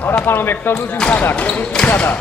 Dobra panowie, kto rzucił siada, kto rzucił siada.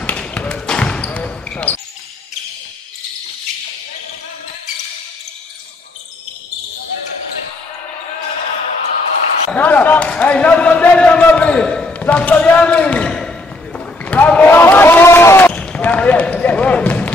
Dobra. Ej, na banderę mamy! Zastawiamy! Brawo! Ja, jest, jest, jest.